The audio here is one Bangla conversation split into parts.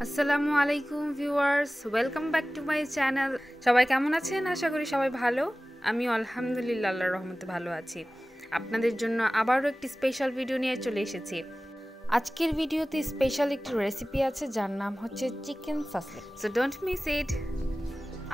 আসসালামু আলাইকুম viewers, welcome back to my channel. সবাই কেমন আছেন? আশা করি সবাই ভালো। আমি আলহামদুলিল্লাহ, আল্লাহর রহমতে ভালো আছি। আপনাদের জন্য আবারও একটি স্পেশাল ভিডিও নিয়ে চলে এসেছি। আজকের ভিডিওতে স্পেশাল একটি রেসিপি আছে, যার নাম হচ্ছে chicken shashlik so don't miss it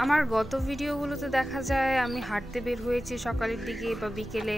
আমার গত ভিডিওগুলোতে দেখা যায়, আমি হাঁটতে বের হয়েছি সকালের দিকে বা বিকেলে,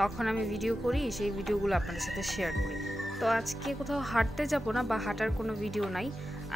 তখন আমি ভিডিও করি, সেই ভিডিওগুলো আপনাদের সাথে শেয়ার করি। তো আজকে কোথাও হাঁটতে যাব না বা হাঁটার কোনো ভিডিও নাই।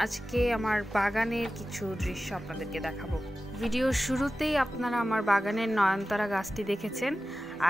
আজকে আমার বাগানের কিছু দৃশ্য আপনাদেরকে দেখাবো। ভিডিওর শুরুতেই আপনারা আমার বাগানের নয়নতারা গাছটি দেখেছেন,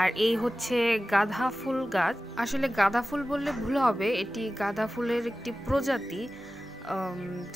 আর এই হচ্ছে গাঁদা ফুল গাছ। আসলে গাঁদা ফুল বললে ভুল হবে, এটি গাঁদা ফুলের একটি প্রজাতি।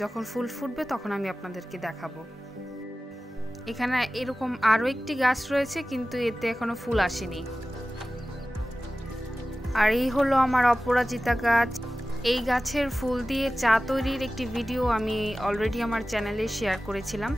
যখন ফুল ফুটবে তখন আমি আপনাদেরকে দেখাবো। এখানে এরকম আরও একটি গাছ রয়েছে, কিন্তু এতে এখনও ফুল আসেনি। আর এই হলো আমার অপরাজিতা গাছ। এই গাছের ফুল দিয়ে চা তৈরির একটি ভিডিও আমি অলরেডি আমার চ্যানেলে শেয়ার করেছিলাম।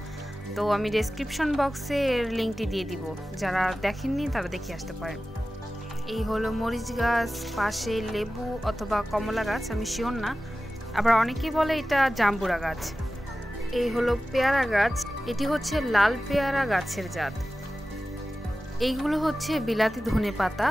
তো আমি ডেসক্রিপশন বক্সে এর লিঙ্কটি দিয়ে দিব। যারা দেখেননি তারা দেখে আসতে পারেন। এই হলো মরিচ গাছ, পাশে লেবু অথবা কমলা গাছ, আমি শিওর না। আবার অনেকেই বলে এটা জাম্বুরা গাছ। এই হলো পেয়ারা গাছ। এটি হচ্ছে লাল পেয়ারা গাছের জাত। এইগুলো হচ্ছে বিলাতি ধনে পাতা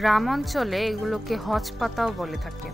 গ্রাম অঞ্চলে এগুলোকে হজ পাতাও বলে থাকে।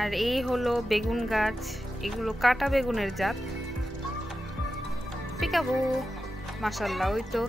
আর এই হলো বেগুন গাছ, এগুলো কাটা বেগুনের জাত। পিকাবু মাসাল্লাহ ওই তো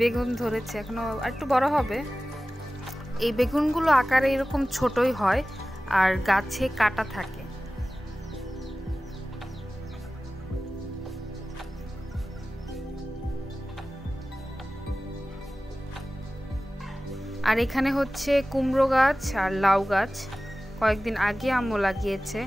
বেগুন ধরেছে, এখনও একটু বড় হবে। এই বেগুনগুলো আকারে এরকম ছোটই হয়, আর গাছে কাটা থাকে। আর এখানে হচ্ছে কুমড়ো গাছ আর লাউ গাছ। কয়েকদিন আগে আম্মু লাগিয়েছে।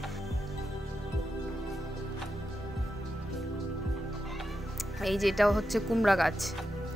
এই যে এটাও হচ্ছে কুমড়া গাছ।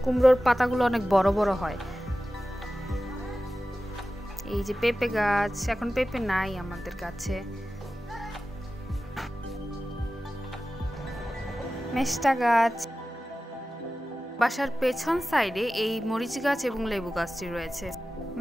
কুমড়োর পাতাগুলো অনেক বড় বড় হয়। এই যে পেঁপে গাছ, এখন পেঁপে নাই আমাদের কাছে। মেষ্টা গাছ। বাসার পেছন সাইডে এই মরিচ গাছ এবং লেবু গাছটি রয়েছে।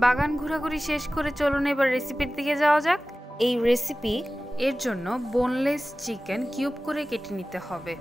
বাগান ঘোরাঘুরি শেষ করে চলুন এবার রেসিপির দিকে যাওয়া যাক। এই রেসিপি এর জন্য বোনলেস চিকেন কিউব করে কেটে নিতে হবে।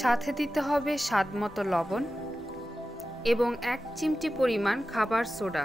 সাথে দিতে হবে স্বাদ মতো লবণ এবং এক চিমটি পরিমাণ খাবার সোডা।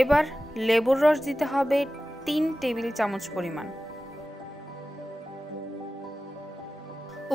এবার লেবুর রস দিতে হবে তিন টেবিল চামচ পরিমাণ।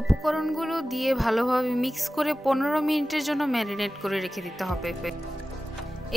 উপকরণগুলো দিয়ে ভালোভাবে মিক্স করে পনেরো মিনিটের জন্য ম্যারিনেট করে রেখে দিতে হবে।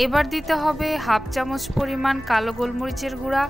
এবার দিতে হবে হাফ চামচ পরিমাণ কালো গোলমরিচের গুঁড়া,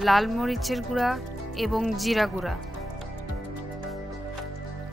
লাল মরিচের গুঁড়া এবং জিরা গুঁড়া।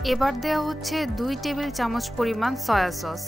এবার দেওয়া হচ্ছে দুই টেবিল চামচ পরিমাণ সয়া সস।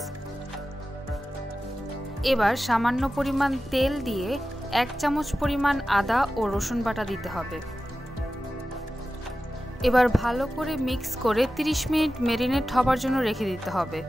এবার সামান্য পরিমাণ তেল দিয়ে এক চামচ পরিমাণ আদা ও রসুন বাটা দিতে হবে। এবার ভালো করে মিক্স করে 30 মিনিট মেরিনেট হবার জন্য রেখে দিতে হবে।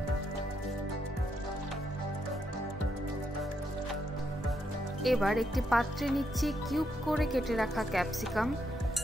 এবার একটি পাত্রে নিচ্ছি কিউব করে কেটে রাখা ক্যাপসিকাম,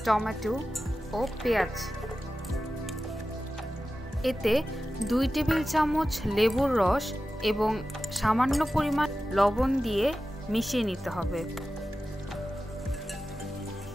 টমেটো ও পেঁয়াজ। এতে দুই টেবিল চামচ লেবুর রস এবং সামান্য পরিমাণ লবণ দিয়ে মিশিয়ে নিতে হবে।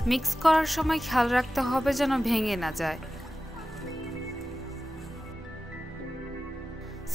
মিক্স করার সময় খেয়াল রাখতে হবে যেন ভেঙে না যায়।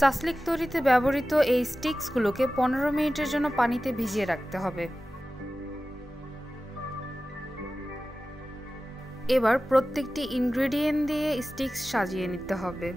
সাসলিক তৈরিতে ব্যবহৃত এই স্টিক্সগুলোকে পনেরো মিনিটের জন্য পানিতে ভিজিয়ে রাখতে হবে। এবার প্রত্যেকটি ইনগ্রিডিয়েন্ট দিয়ে স্টিক্স সাজিয়ে নিতে হবে।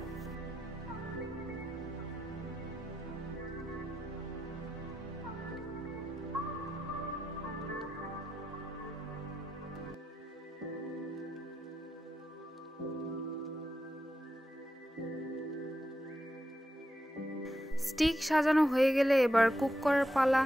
স্টিক সাজানো হয়ে গেলে এবার কুক করার পালা।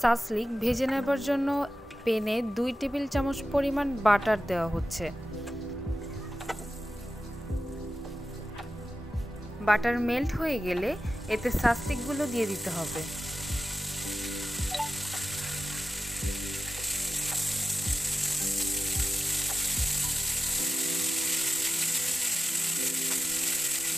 সাসলিক ভেজে নেবার জন্য পেনে দুই টেবিল চামচ পরিমাণ বাটার দেওয়া হচ্ছে। বাটার মেল্ট হয়ে গেলে এতে সাসলিকগুলো দিয়ে দিতে হবে।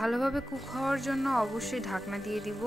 ভালোভাবে কুক হওয়ার জন্য অবশ্যই ঢাকনা দিয়ে দিব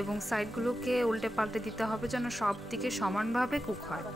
এবং সাইডগুলোকে উল্টে পাল্টে দিতে হবে যেন সব দিকে সমানভাবে কুক হয়।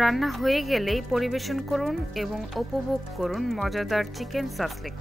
রান্না হয়ে গেলেই পরিবেশন করুন এবং উপভোগ করুন মজাদার চিকেন সাসলিক।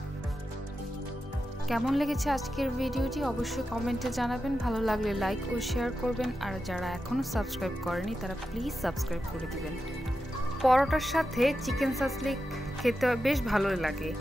কেমন লেগেছে আজকের ভিডিওটি অবশ্যই কমেন্টে জানাবেন। ভালো লাগলে লাইক ও শেয়ার করবেন। আর যারা এখনও সাবস্ক্রাইব করেনি, তারা প্লিজ সাবস্ক্রাইব করে দিবেন। পরোটার সাথে চিকেন সাসলিক খেতে বেশ ভালো লাগে।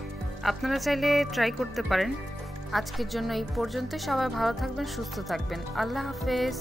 আপনারা চাইলে ট্রাই করতে পারেন। আজকের জন্য এই পর্যন্ত সবাই ভালো থাকবেন, সুস্থ থাকবেন। আল্লাহ হাফেজ।